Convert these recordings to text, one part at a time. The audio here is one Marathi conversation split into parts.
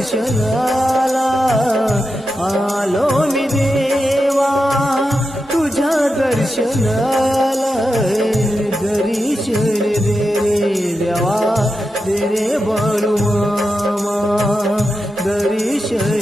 दर्शनाला आलो मी देवा तुझ्या दर्शनाला दर्शन दे रे देवा दे रे बाळू मामा दर्शन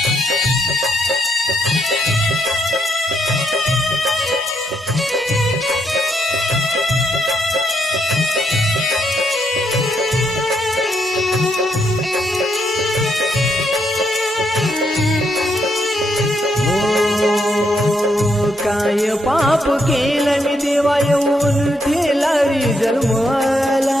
काय पाप केलं मी देवा येऊन ठेलारी जन्माला.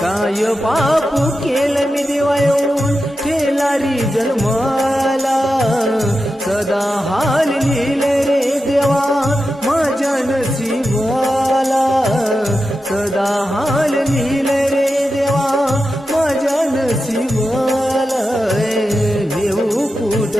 काय पाप केलं मी देवा येऊन ठेलारी जन्माला. सदा हाल लिहिले रे देवा माझ्या नशिबाला. सदा हाल लिहिले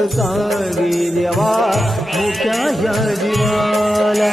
सांगे देवा मुख्या या जीवाला.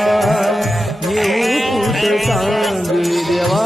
नेऊ कुठ सांगे देवा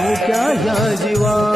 मुख्या या जीवा